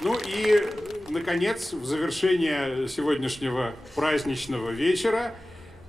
Ну и, наконец, в завершение сегодняшнего праздничного вечера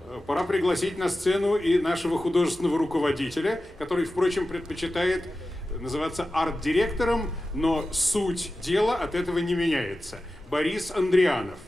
э, пора пригласить на сцену и нашего художественного руководителя, который, впрочем, предпочитает называться арт-директором, но суть дела от этого не меняется. Борис Андрианов.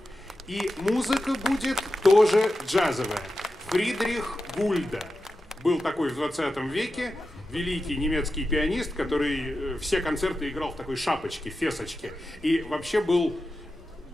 И музыка будет тоже джазовая. Фридрих Гульда был такой в 20 веке, великий немецкий пианист, который э, все концерты играл в такой шапочке, фесочке. И вообще был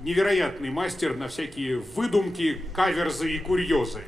невероятный мастер на всякие выдумки, каверзы и курьезы.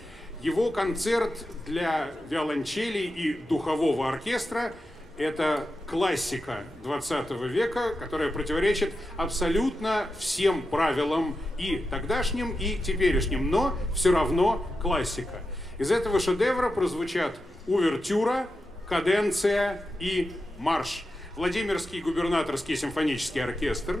Его концерт для виолончели и духового оркестра – это классика 20 века, которая противоречит абсолютно всем правилам и тогдашним, и теперешним, но все равно классика. Из этого шедевра прозвучат увертюра, каденция и марш. Владимирский губернаторский симфонический оркестр,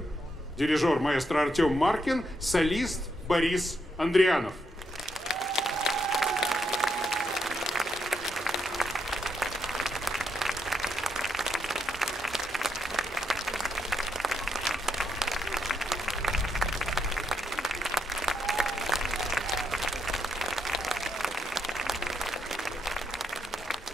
дирижер маэстро Артем Маркин, солист Борис Андрианов.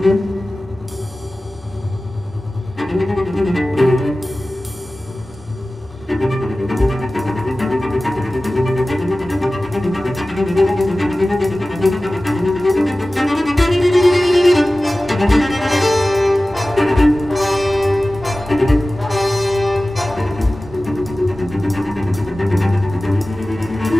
Thank you.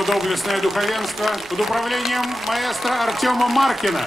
Его доблестное духовенство под управлением маэстро Артема Маркина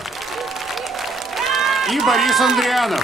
и Борис Андрианов.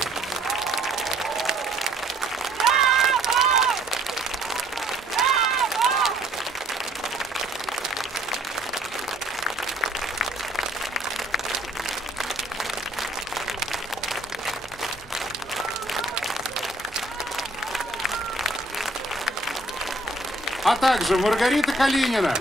а также Маргарита Калинина,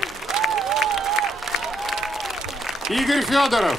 Игорь Федоров,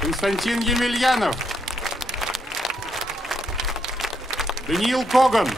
Константин Емельянов, Даниил Коган,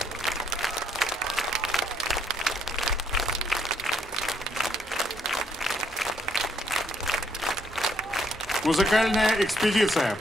Музыкальная экспедиция.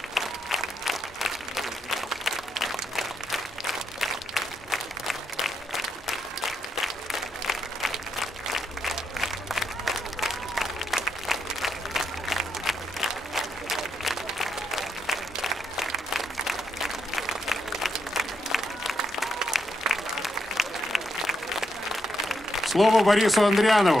Слово Борису Андрианову.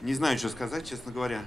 Не знаю, что сказать, честно говоря.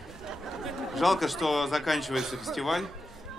Жалко, что заканчивается фестиваль.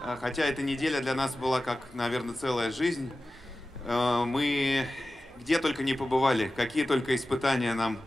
Э, хотя эта неделя для нас была как, наверное, целая жизнь. Э, мы где только не побывали, какие только испытания нам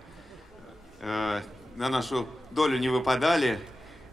э, на нашу долю не выпадали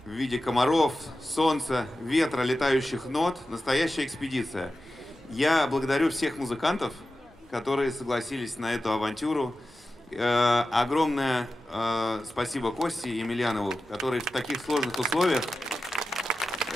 в виде комаров, солнца, ветра, летающих нот. Настоящая экспедиция. Я благодарю всех музыкантов, которые согласились на эту авантюру. Э, огромное э, спасибо Косте и Емельянову, которые в таких сложных условиях,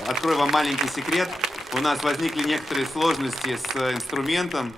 открою вам маленький секрет, у нас возникли некоторые сложности с инструментом,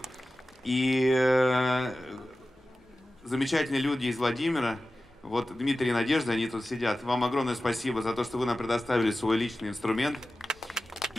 и э, замечательные люди из Владимира, вот Дмитрий и Надежда, они тут сидят. Вам огромное спасибо за то, что вы нам предоставили свой личный инструмент.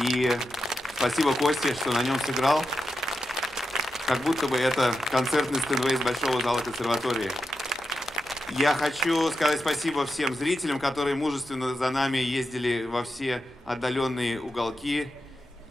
И спасибо Косте, что на нем сыграл как будто бы это концертный стендвей из Большого зала консерватории. Я хочу сказать спасибо всем зрителям, которые мужественно за нами ездили во все отдаленные уголки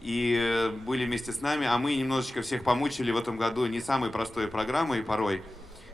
и были вместе с нами, а мы немножечко всех помучили в этом году не самой простой программой порой,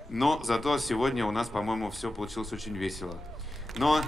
но зато сегодня у нас, по-моему, все получилось очень весело. Но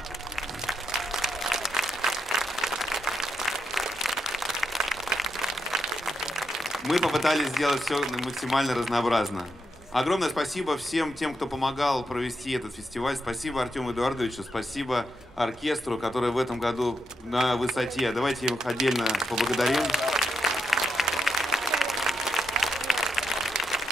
мы попытались сделать все максимально разнообразно. Огромное спасибо всем тем, кто помогал провести этот фестиваль. Спасибо Артему Эдуардовичу, спасибо оркестру, который в этом году на высоте. Давайте их отдельно поблагодарим.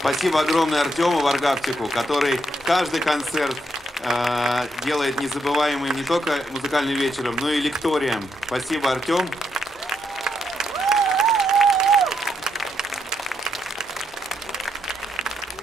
Спасибо огромное Артему Варгаптику, который каждый концерт э, делает незабываемым не только музыкальным вечером, но и лекторием. Спасибо, Артем.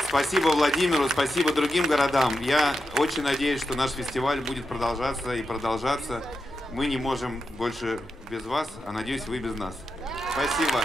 Спасибо Владимиру, спасибо другим городам. Я очень надеюсь, что наш фестиваль будет продолжаться и продолжаться. Мы не можем больше без вас, а надеюсь, вы без нас. Спасибо.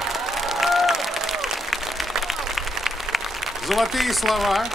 Золотые слова,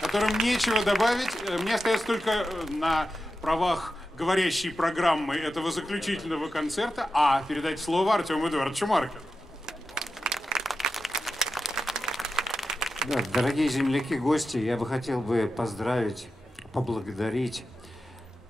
которым нечего добавить. Э, мне остается только э, на правах говорящей программы этого заключительного концерта, а передать слово Артему Эдуардовичу Маркову. Да, дорогие земляки, гости, я бы хотел бы поздравить, поблагодарить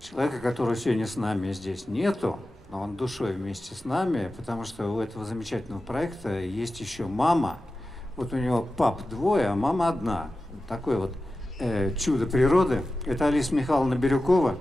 человека, которого сегодня с нами здесь нету, но он душой вместе с нами, потому что у этого замечательного проекта есть еще мама. Вот у него пап двое, а мама одна. Такое вот э, чудо природы. Это Алиса Михайловна Бирюкова.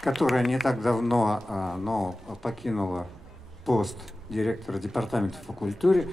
которая не так давно а, но покинула пост директора департамента по культуре.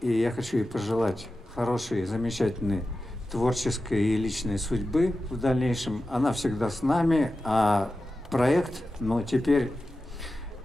И я хочу ей пожелать хорошей, замечательной творческой и личной судьбы в дальнейшем. Она всегда с нами, а проект, ну, теперь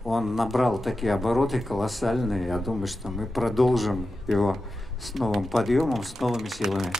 он набрал такие обороты колоссальные. Я думаю, что мы продолжим его с новым подъемом, с новыми силами.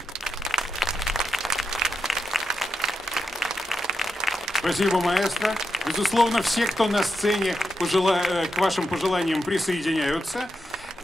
Спасибо, маэстро. Безусловно, все, кто на сцене пожела... Э, к вашим пожеланиям присоединяются.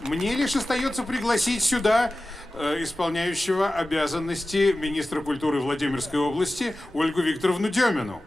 Мне лишь остается пригласить сюда э, исполняющего обязанности министра культуры Владимирской области Ольгу Викторовну Демину.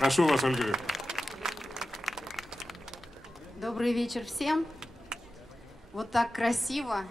Прошу вас, Ольга Викторовна. Добрый вечер всем. Вот так красиво,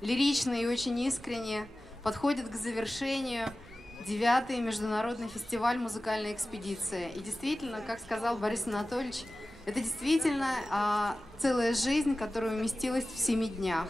лирично и очень искренне подходит к завершению девятый международный фестиваль «Музыкальная экспедиция». И действительно, как сказал Борис Анатольевич, это действительно а, целая жизнь, которая уместилась в семи днях.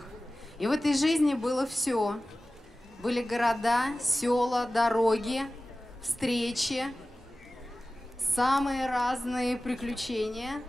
И в этой жизни было все. Были города, села, дороги, встречи, самые разные приключения.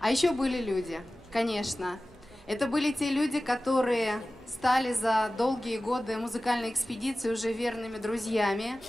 А еще были люди, конечно. Это были те люди, которые стали за долгие годы музыкальной экспедиции уже верными друзьями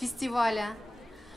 фестиваля.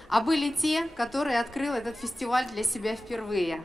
А были те, которые открыл этот фестиваль для себя впервые.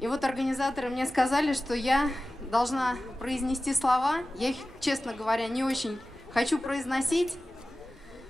И вот организаторы мне сказали, что я должна произнести слова. Я их, честно говоря, не очень хочу произносить.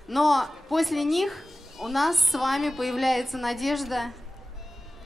Но после них у нас с вами появляется надежда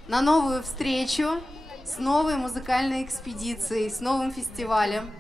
на новую встречу с новой музыкальной экспедицией, с новым фестивалем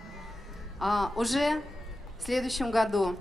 а, уже в следующем году.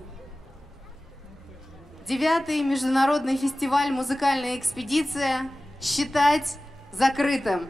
Девятый международный фестиваль «Музыкальная экспедиция» считать закрытым.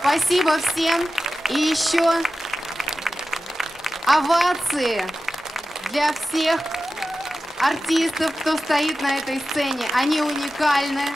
Спасибо всем. И еще овации для всех артистов, кто стоит на этой сцене. Они уникальны.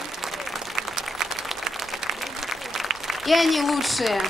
И они лучшие.